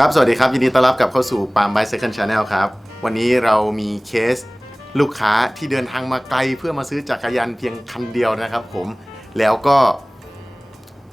ครับ สวัสดีครับ ยินดีต้อนรับกลับเข้าสู่ Palm by Second Channel ครับ วันนี้เรามีเคสลูกค้าที่เดินทางมาไกลเพื่อมาซื้อจักรยานเพียงคันเดียวนะครับผม แล้วก็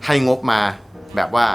ให้งบมาแบบว่า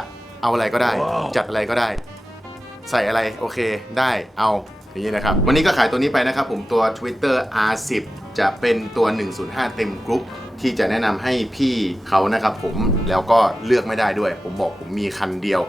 เอาอะไรก็ได้ จัดอะไรก็ได้ ใส่อะไรโอเคได้เอาอย่างนี้นะครับ วันนี้ก็ขายตัวนี้ไปนะครับผมตัว Twitter R10 จะเป็นตัว 105 เต็มกรุ๊ปที่จะแนะนำให้พี่เขานะครับผมแล้วก็เลือกไม่ได้ด้วย ผมบอกผมมีคันเดียว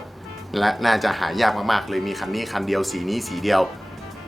และน่าจะหายากมากๆเลยมีคันนี้คันเดียวสีนี้สีเดียว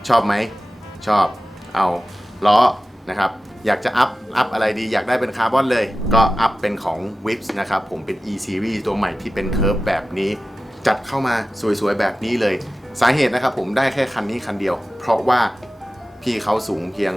ชอบไหมชอบเอาล้อนะครับอยากจะอัพอัพอะไรดีอยากได้เป็นคาร์บอนเลย ก็อัพเป็นของ Wips นะครับผมเป็น E Series ตัวใหม่ที่เป็นเคิร์ฟแบบนี้ จัดเข้ามาสวยๆ แบบนี้เลย สาเหตุนะครับผมได้แค่คันนี้คันเดียว เพราะว่าพี่เขาสูงเพียง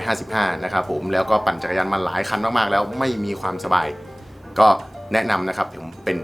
155 นะครับผมแล้วก็ปั่นจักรยานมาหลายคันมากๆ แล้วไม่มีความสบาย ก็แนะนำนะครับผมเป็น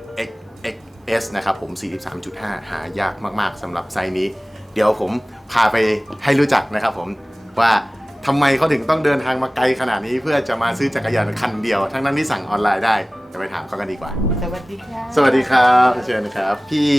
XXS นะครับผม 43.5 หายากมากๆสำหรับไซส์นี้ เดี๋ยวผมพาไปให้รู้จักนะครับผมว่าทำไมเขาถึงต้องเดินทางมาไกลขนาดนี้เพื่อจะมาซื้อจักรยานคันเดียว ทั้งนั้นที่สั่งออนไลน์ได้จะไปถามเขากันดีกว่า สวัสดีค่ะสวัสดีครับเชิญนะครับ พี่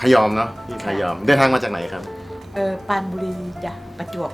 พยอมเนาะพี่พยอมเดินทางมาจากไหนครับ เออปรานบุรีจ้ะประจวบ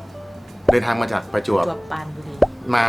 เดินทางมาจากประจวบประจวบปรานบุรี มา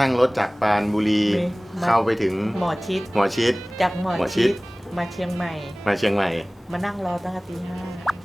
นั่งรถจากปรานบุรีมีมาเข้าไปถึงหมอชิดหมอชิดจากหมอหมอชิชิดด มาเชียงใหม่ มาเชียงใหม่ มานั่งรอตั้งแต่ตีห้า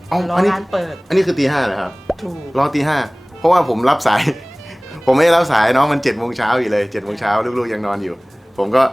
เอ้ารออันนี้ ร้านเปิดอันนี้คือตีห้าเหรอครับ ถูกรอตีห้าเพราะว่าผมรับสาย ผมไม่ได้รับสายเนาะมันเจ็ดโมงเช้าอยู่เลยเจ็ดโมงเช้าลูกๆยังนอนอยู่ ผมก็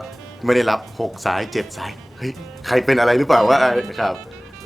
ไม่ได้รับหกสายเจ็ดสายเฮ้ยใครเป็นอะไรหรือเปล่าวะอะไรครับ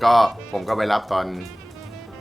ก็ผมก็ไปรับตอน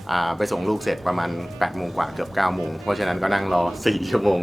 อ่าไปส่งลูกเสร็จประมาณ8ปดโมงกว่าเกือบ9ก้าโมงเพราะฉะนั้นก็นั่งรอ4ชั่วโมง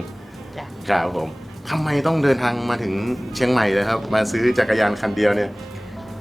จ้ะครับผมทำไมต้องเดินทางมาถึงเชียงใหม่เลยครับ มาซื้อจักรยานคันเดียวเนี่ย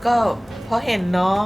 ก็เพราะเห็นน้อง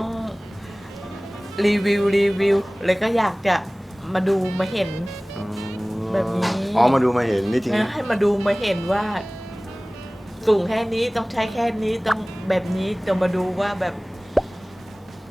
รีวิวรีวิวเลยก็อยากจะมาดูมาเห็น แบบนี้ อ๋อ มาดูมาเห็นนี่จริงนะให้มาดูมาเห็นว่า สูงแค่นี้ต้องใช้แค่นี้ต้องแบบนี้จะมาดูว่าแบบ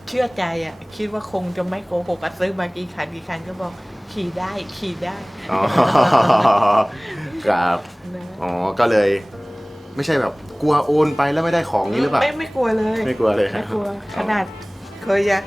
เชื่อใจอะ คิดว่าคงจะไม่โกหกอะซื้อมากี่คันกี่คันก็บอกขี่ได้ขี่ได้อ๋อครับนะอ๋อ ก็เลย ไม่ใช่แบบ กลัวโอนไปแล้วไม่ได้ของนี้หรือเปล่า ไม่ไม่กลัวเลยไม่กลัวเลยครับไม่กลัวขนาดเคยจะ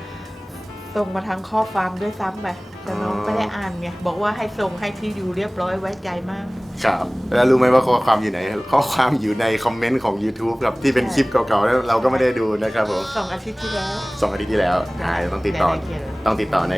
ส่งมาทางข้อความด้วยซ้ำไปแต่น้องไม่ได้อ่านไงบอกว่าให้ส่งให้ที่อยู่เรียบร้อยไว้ใจมาก ครับ แล้วรู้ไหมว่าข้อความอยู่ไหน ข้อความอยู่ในคอมเมนต์ของ YouTube ครับที่เป็นคลิปเก่าๆแล้วเราก็ไม่ได้ดูนะครับผมสองอาทิตย์ที่แล้วสองอาทิตย์ที่แล้วอ่าต้องติดต่อได้เขียนต้องติดต่อใน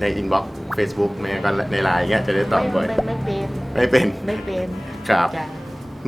ในอินบ็อกซ์เฟซบุ๊กไม่งั้นก็ในไลน์เงี้ยจะได้ตอบไม่บ่อยไม่ไม่เป็นไม่เป็นไม่เป็นครับจ้ะ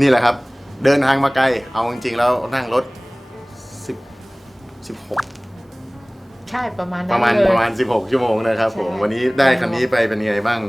นี่แหละครับ เดินทางมาไกล เอาจริงๆแล้วนั่งรถ10 16ใช่ประมาณปนั้นระมาณเลย ประมาณ16ชั่วโมงนะครับ ผม ใช่ วันนี้ได้คันนี้ไปเป็นไงบ้าง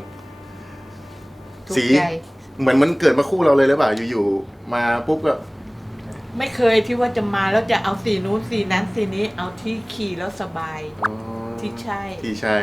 ถูกสี ใจเหมือนมันเกิดมาคู่เราเลยหรือเปล่าอยู่ๆมาปุ๊บก็ ไม่เคยที่ว่าจะมาแล้วจะเอาสีนู้นสีนั้นสีนี้เอาที่ขี่แล้วสบาย อ๋อที่ใช่ ที่ใช่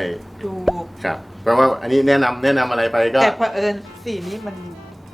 ถูก ครับแปลว่าอันนี้แนะนำแนะนำอะไรไปก็แต่เผอิญสีนี้มัน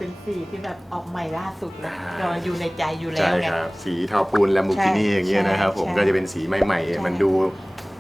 เป็นสีที่แบบออกใหม่ล่าสุดแล้วอ่าก็อยู่ในใจอยู่แล้ใช่วไง ครับ สีเทาปูนแลมโบกินี่ใช่อย่างเงี้ยนะครับผมใช่ก็จะเป็นสีใหม่ใช่ ๆ มันดู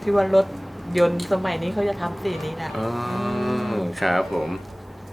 ที่ว่ารถยนต์สมัยนี้เขาจะทำสีนี้นะ อ๋อครับผม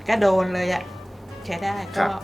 ก็โดนเลยอะใช้ได้ครัก็บ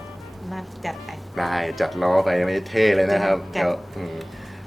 น่าจัดไป ได้จัดล้อไปไม่เท่เลยนะครับจัด ก็อืม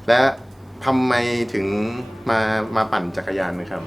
และทำไมถึงมามาปั่นจักรยานนะครับ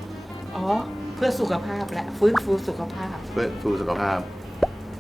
อ๋อ เพื่อสุขภาพและฟื้นฟูสุขภาพ เพื่อฟูสุขภาพ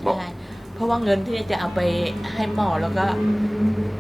บอกใช่ เพราะว่าเงินที่จะเอาไปให้หมอแล้วก็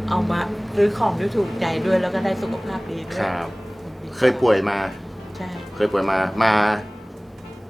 เอามาซื้อของที่ถูกใจด้วยแล้วก็ได้สุขภาพดีด้วคยรับ เคยป่วยมา ใช่ เคยป่วยมามา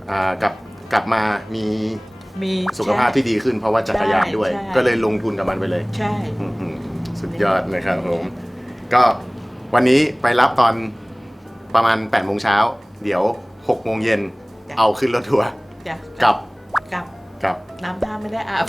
อ่ากลับกลับมามีมีสุขภาพที่ดีขึ้นเพราะว่าจักรยานด้วย ใช่ ก็เลยลงทุนกับมันไปเลย ใช่ อื้อหือสุดยอดนะครับผม ก็วันนี้ไปรับตอนประมาณ8โมงเช้า เดี๋ยว6โมงเย็นเอาขึ้นรถทัวร์จ้ะกลับกลับ กลับ น้ำท่าไม่ได้อาบ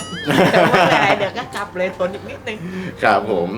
แต่ไม่เป็นไรเดี๋ยวก็กลับเลยทนอีกนิดนึง ครับผม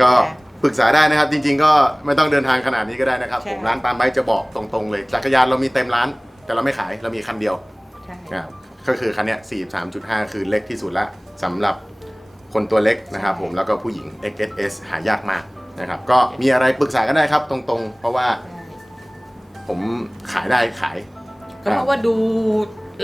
ก็ค่ะปรึกษาได้นะครับ จริง ๆ ก็ไม่ต้องเดินทางขนาดนี้ก็ได้นะครับ ใช่ ผมร้านปาล์มไบค์จะบอกตรงๆเลยจักรยานเรามีเต็มร้าน แต่เราไม่ขายเรามีคันเดียวใช่ครับก็คือคันเนี้ย43.5 คือเล็กที่สุดละสำหรับคนตัวเล็กนะครับผมแล้วก็ผู้หญิง XSS หายากมากนะครับ ก็มีอะไรปรึกษากันได้ครับตรงๆ เพราะว่าใช่ผมขายได้ขาย ก็เพราะว่าดู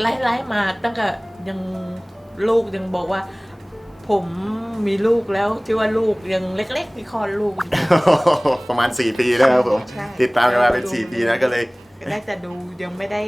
ไล่ๆมาตั้งแต่ ยังลูกยังบอกว่า ผมมีลูกแล้วที่ว่าลูกยังเล็กๆที่คลอดลูกอยู่ ประมาณ 4 ปีแล้วครับผม ใช่ ติดตามกันมาเป็น 4 ปีนะก็เลยได้แต่ดูยังไม่ได้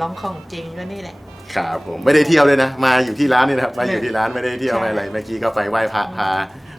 ลองของจริงก็นี่แหละ ครับผมไม่ได้เที่ยวเลยนะ มาอยู่ที่ร้านนี่นะครับมาอยู่ที่ร้านไม่ได้เที่ยวใช่ไม่อะไรเมื่อกี้ก็ไปไหว้พระพา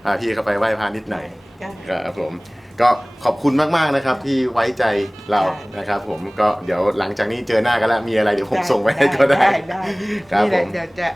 พาพี่เขาไปไหว้พระนิดหน่อยก็ครับผม ก็ขอบคุณมากๆนะครับที่ไว้ใจเราได้นะครับ ผมก็เดี๋ยวหลังจากนี้เจอหน้ากันแล้วมีอะไรเดี๋ยวผมส่งไว้ให้ก็ได้ได้ครับนี่แหละผมเดี๋ยวจะ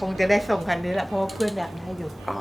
คงจะได้ส่งคันนี้แหละเพราะว่าเพื่อนอยากได้อยู่อ๋อ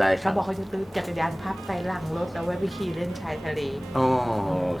ได้ครัเขาบบอกเขาจะซื้อจักรยานพับไปหลังรถเอาไว้ไปขี่เล่นชายทะเลอ๋อ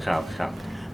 ครับครับ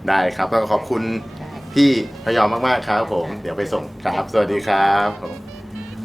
ได้ครับก็ขอบคุณได้พี่พยอมมากๆครับ ผมเดี๋ยวไปส่งครับ สวัสดีครับผม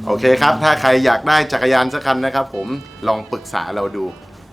โอเคครับ ถ้าใครอยากได้จักรยานสักคันนะครับ ผมลองปรึกษาเราดู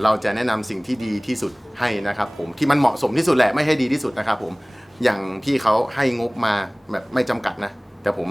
เราจะแนะนำสิ่งที่ดีที่สุดให้นะครับผมที่มันเหมาะสมที่สุดแหละไม่ให้ดีที่สุดนะครับผมอย่างพี่เขาให้งบมาแบบไม่จำกัดนะ แต่ผม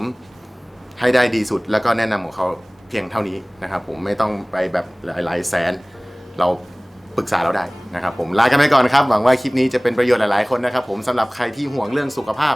ให้ได้ดีสุดแล้วก็แนะนำของเขาเพียงเท่านี้นะครับผมไม่ต้องไปแบบหลายๆแสน เราปรึกษาเราได้นะครับผมลากันไปก่อนครับ หวังว่าคลิปนี้จะเป็นประโยชน์หลายๆคนนะครับ ผมสำหรับใครที่ห่วงเรื่องสุขภาพ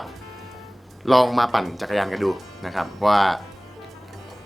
ลองมาปั่นจักรยานกันดูนะครับ ว่า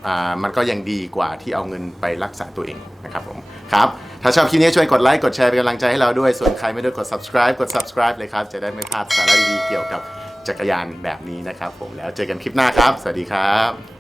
อ่ามันก็ยังดีกว่าที่เอาเงินไปรักษาตัวเองนะครับผมครับ ถ้าชอบคลิปนี้ช่วยกดไลค์กดแชร์เป็นกำลังใจให้เราด้วย ส่วนใครไม่ได้กด subscribe กด subscribe เลยครับ จะได้ไม่พลาดสาระดีๆเกี่ยวกับจักรยานแบบนี้นะครับผมแล้วเจอกันคลิปหน้าครับ สวัสดีครับ